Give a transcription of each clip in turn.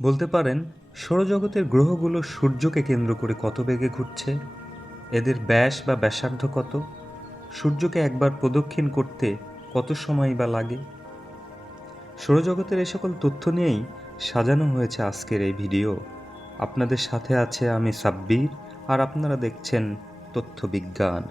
বলতে পারেন, সৌরজগতের গ্রহগুলো সূর্যকে কেন্দ্র করে কত বেগে ঘুরছে? এদের ব্যাস বা ব্যাসার্ধ কত? সূর্যকে একবার প্রদক্ষিণ করতে কত সময় বা লাগে? সৌরজগতের এই সকল তথ্য নিয়েই সাজানো হয়েছে আজকের এই ভিডিও। আপনাদের সাথে আছে আমি সাব্বির, আর আপনারা দেখছেন তথ্য বিজ্ঞান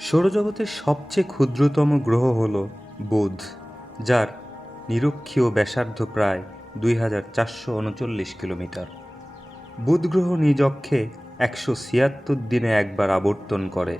সৌরজগতের সবচেয়ে ক্ষুদ্রতম গ্রহ হল বুধ, যার নিরক্ষীয় ব্যাসার্ধ প্রায় দুই হাজার চারশো উনচল্লিশ কিলোমিটার। বুধগ্রহ নিজ অক্ষে একশো ছিয়াত্তর দিনে একবার আবর্তন করে।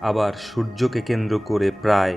আবার সূর্যকে কেন্দ্র করে প্রায়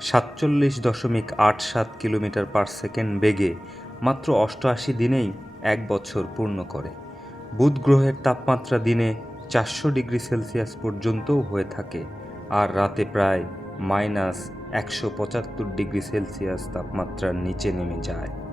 সাতচল্লিশ দশমিক আট সাত কিলোমিটার পার সেকেন্ড বেগে মাত্র অষ্টআশি দিনেই এক বছর পূর্ণ করে। বুধ গ্রহের তাপমাত্রা দিনে চারশো ডিগ্রি সেলসিয়াস পর্যন্তও হয়ে থাকে আর রাতে প্রায় মাইনাস একশো পঁচাত্তর ডিগ্রি সেলসিয়াস তাপমাত্রার নিচে নেমে যায়।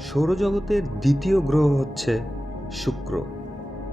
সৌরজগতের দ্বিতীয় গ্রহ হচ্ছে শুক্র।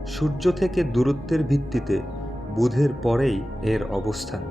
সূর্য থেকে দূরত্বের ভিত্তিতে বুধের পরেই এর অবস্থান।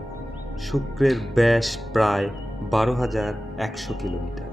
শুক্রের ব্যাস প্রায় বারো হাজার একশো কিলোমিটার।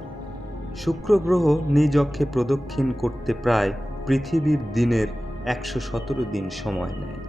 শুক্র গ্রহ নিজ অক্ষে প্রদক্ষিণ করতে প্রায় পৃথিবীর দিনের একশো সতেরো দিন সময় নেয়।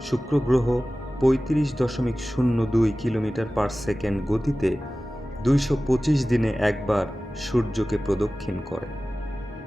শুক্র গ্রহ পঁয়ত্রিশ দশমিক শূন্য দুই কিলোমিটার পার সেকেন্ড গতিতে দুইশো পঁচিশ দিনে একবার সূর্যকে প্রদক্ষিণ করে।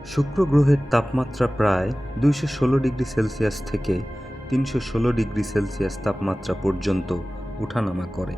শুক্র গ্রহের তাপমাত্রা প্রায় দুইশো ষোলো ডিগ্রি সেলসিয়াস থেকে তিনশো ষোলো ডিগ্রি সেলসিয়াস তাপমাত্রা পর্যন্ত উঠানামা করে।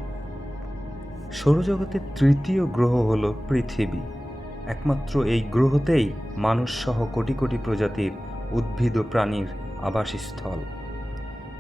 সৌরজগতের তৃতীয় গ্রহ হল পৃথিবী। একমাত্র এই গ্রহতেই মানুষসহ কোটি কোটি প্রজাতির উদ্ভিদ ও প্রাণীর আবাসস্থল।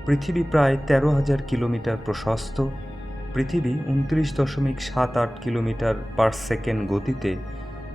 পৃথিবী প্রায় তেরো হাজার কিলোমিটার প্রশস্ত। পৃথিবী উনত্রিশ দশমিক সাত আট কিলোমিটার পার সেকেন্ড গতিতে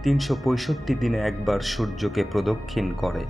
তিনশো পঁয়ষট্টি দিনে একবার সূর্যকে প্রদক্ষিণ করে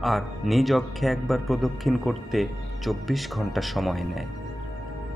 আর নিজ অক্ষে একবার প্রদক্ষিণ করতে চব্বিশ ঘণ্টা সময় নেয়।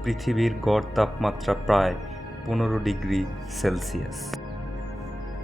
পৃথিবীর গড় তাপমাত্রা প্রায় পনেরো ডিগ্রি সেলসিয়াস।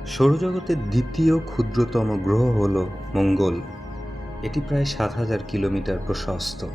সৌরজগতের দ্বিতীয় ক্ষুদ্রতম গ্রহ হল মঙ্গল। এটি প্রায় সাত হাজার কিলোমিটার প্রশস্ত।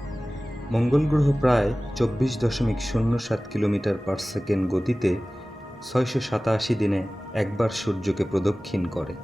মঙ্গল গ্রহ প্রায় চব্বিশ দশমিক শূন্য সাত কিলোমিটার পার সেকেন্ড গতিতে ছয়শো সাতাশি দিনে একবার সূর্যকে প্রদক্ষিণ করে,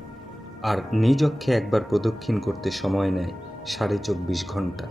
আর নিজ অক্ষে একবার প্রদক্ষিণ করতে সময় নেয় সাড়ে চব্বিশ ঘণ্টা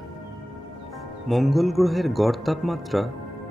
মঙ্গল গ্রহের গড় তাপমাত্রা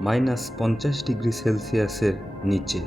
মাইনাস পঞ্চাশ ডিগ্রি সেলসিয়াসের নিচে।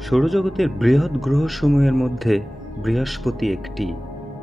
সৌরজগতের বৃহৎ গ্রহসমূহের মধ্যে বৃহস্পতি একটি।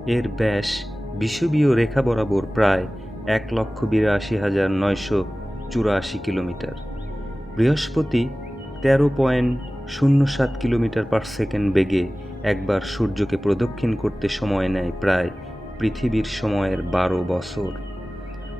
এর ব্যাস বিষুবীয় রেখা বরাবর প্রায় এক লক্ষ বিরাশি হাজার নয়শো চুরাশি কিলোমিটার। বৃহস্পতি তেরো পয়েন্ট শূন্য সাত কিলোমিটার পার সেকেন্ড বেগে একবার সূর্যকে প্রদক্ষিণ করতে সময় নেয় প্রায় পৃথিবীর সময়ের বারো বছর।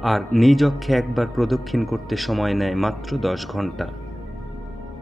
আর নিজ অক্ষে একবার প্রদক্ষিণ করতে সময় নেয় মাত্র দশ ঘণ্টা।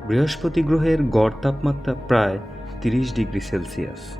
বৃহস্পতি গ্রহের গড় তাপমাত্রা প্রায় তিরিশ ডিগ্রি সেলসিয়াস।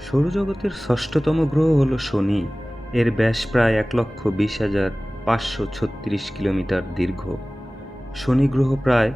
সৌরজগতের ষষ্ঠতম গ্রহ হল শনি। এর ব্যাস প্রায় এক লক্ষ বিশ হাজার পাঁচশো ছত্রিশ কিলোমিটার দীর্ঘ। শনি গ্রহ প্রায়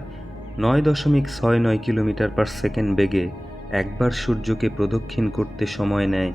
নয় দশমিক ছয় নয় কিলোমিটার পার সেকেন্ড বেগে একবার সূর্যকে প্রদক্ষিণ করতে সময় নেয়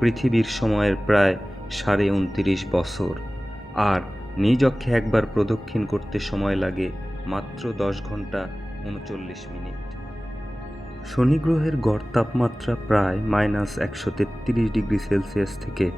পৃথিবীর সময়ের প্রায় সাড়ে উনত্রিশ বছর। আর নিজ অক্ষে একবার প্রদক্ষিণ করতে সময় লাগে মাত্র দশ ঘণ্টা উনচল্লিশ মিনিট। শনি গ্রহের গড় তাপমাত্রা প্রায় মাইনাস একশো তেত্রিশ ডিগ্রি সেলসিয়াস থেকে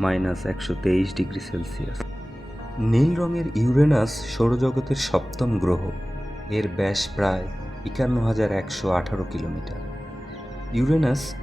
মাইনাস একশো তেইশ ডিগ্রি সেলসিয়াস। নীল রঙের ইউরেনাস সৌরজগতের সপ্তম গ্রহ। এর ব্যাস প্রায় একান্ন হাজার একশো আঠারো কিলোমিটার। ইউরেনাস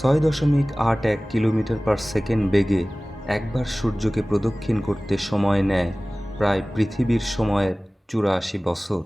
ছয় দশমিক আট এক কিলোমিটার পার সেকেন্ড বেগে একবার সূর্যকে প্রদক্ষিণ করতে সময় নেয় প্রায় পৃথিবীর সময়ের চুরাশি বছর।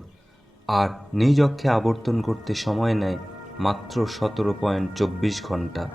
আর নিজ অক্ষে আবর্তন করতে সময় নেয় মাত্র সতেরো পয়েন্ট চব্বিশ ঘণ্টা।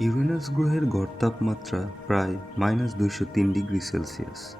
ইউরেনাস গ্রহের গড় তাপমাত্রা প্রায় মাইনাস দুইশো তিন ডিগ্রি সেলসিয়াস।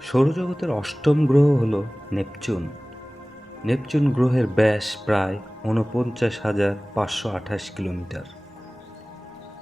সৌরজগতের অষ্টম গ্রহ হল নেপচুন। নেপচুন গ্রহের ব্যাস প্রায় ঊনপঞ্চাশ হাজার পাঁচশো আঠাশ কিলোমিটার।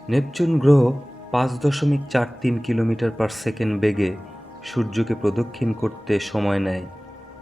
নেপচুন গ্রহ পাঁচ দশমিক চার তিন কিলোমিটার পার সেকেন্ড বেগে সূর্যকে প্রদক্ষিণ করতে সময় নেয়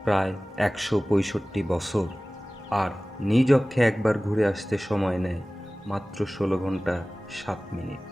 প্রায় একশো পঁয়ষট্টি বছর। আর নিজ অক্ষে একবার ঘুরে আসতে সময় নেয় মাত্র ষোলো ঘণ্টা সাত মিনিট।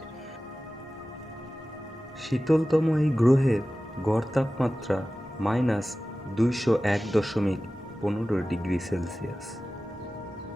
শীতলতম এই গ্রহের গড় তাপমাত্রা মাইনাস দুইশো এক দশমিক পনেরো ডিগ্রি সেলসিয়াস।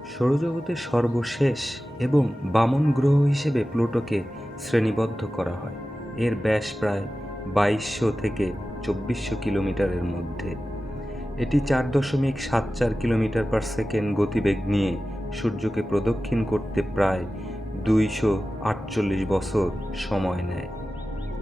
সৌরজগতের সর্বশেষ এবং বামন গ্রহ হিসেবে প্লুটোকে শ্রেণীবদ্ধ করা হয়। এর ব্যাস প্রায় বাইশশো থেকে চব্বিশশো কিলোমিটারের মধ্যে। এটি চার দশমিক সাত চার কিলোমিটার পার সেকেন্ড গতিবেগ নিয়ে সূর্যকে প্রদক্ষিণ করতে প্রায় দুইশো আটচল্লিশ বছর সময় নেয়।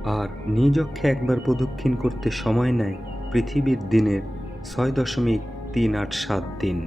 আর নিজ অক্ষে একবার প্রদক্ষিণ করতে সময় নেয় পৃথিবীর দিনের ছয় দশমিক তিন আট সাত দিন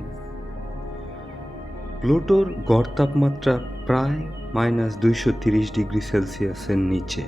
প্লুটোর গড় তাপমাত্রা প্রায় মাইনাস দুইশো তিরিশ ডিগ্রি সেলসিয়াসের নিচে।